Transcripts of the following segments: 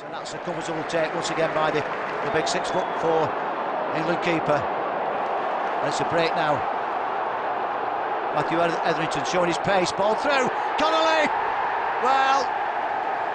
And that's a comfortable take once again by the, the big six foot four England keeper. And it's a break now. Matthew Etherington showing his pace, ball through. Connolly! Well,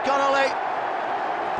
Connolly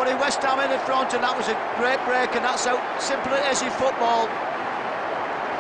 putting West Ham in the front, and that was a great break, and that's how simple it is in football.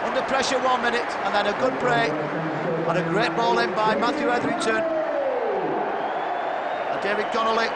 Under pressure one minute, and then a good break, and a great ball in by Matthew Etherington. And David Connolly,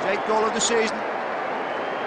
his eighth goal of the season,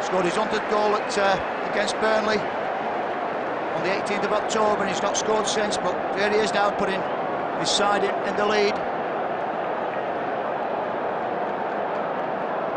scored his 100th goal at, uh, against Burnley on the 18th of October, and he's not scored since, but there he is now putting his side in, in the lead.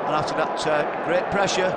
And after that uh, great pressure,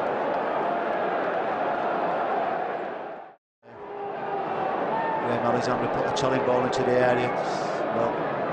Graham Alexander put a telling ball into the area. Well,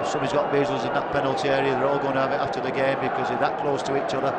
if somebody's got measles in that penalty area, they're all going to have it after the game because they're that close to each other.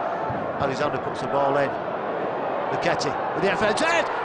Alexander puts the ball in. Lucketti with the FNZ.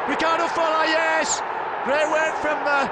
Ricardo Fuller, yes! Great work from uh,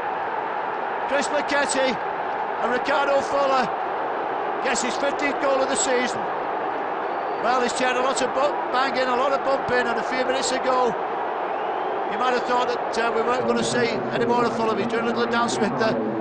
Chris Lucketti and Ricardo Fuller gets his 15th goal of the season. Well, he's had a lot of banging, a lot of bumping, and a few minutes ago, you might have thought that uh, we weren't going to see any more of Fuller. He's doing a little dance with the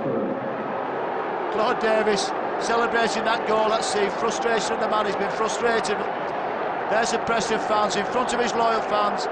Claude Davis celebrating that goal. Let's see, frustration of the man. He's been frustrated. There's the Preston fans in front of his loyal fans.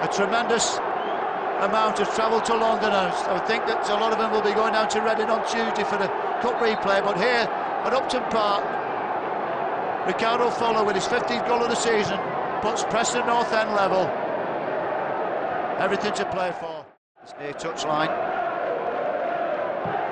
A tremendous amount of travel to London. I think that a lot of them will be going down to Reading on Tuesday for the cup replay. But here at Upton Park, Ricardo Fuller with his 15th goal of the season puts Preston North End level. Everything to play for. It's near touchline.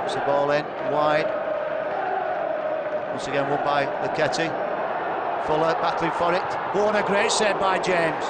Puts the ball in, wide. Once again won by Lucketti. Fuller battling for it. And a great save by James.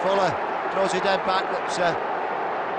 Fuller throws it dead back, but uh,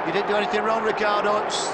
you didn't do anything wrong, Ricardo. It's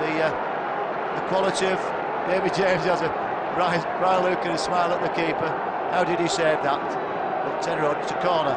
the, uh, the quality of David James has a Ryan, Ryan Luke and a smile at the keeper. How did he save that? But ten road, it's a corner.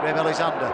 Graham Alexander.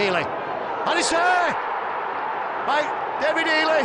Healy. And it's there! By David Healy.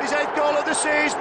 His eighth goal of the season.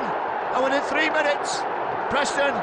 And within three minutes, Preston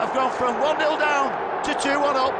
have gone from 1 0 down to 2 1 up.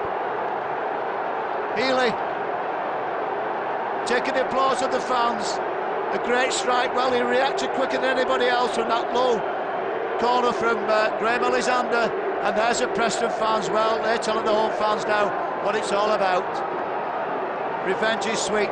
Healy taking the applause of the fans. A great strike. Well, he reacted quicker than anybody else from that low corner from uh, Graham Alexander. And there's the Preston fans. Well, they're telling the home fans now what it's all about. Revenge is sweet.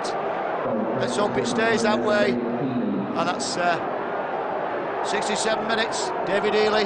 Let's hope it stays that way. And that's uh, 67 minutes. David Healy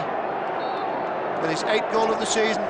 with his eighth goal of the season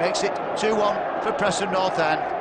makes it 2-1 for Preston North End.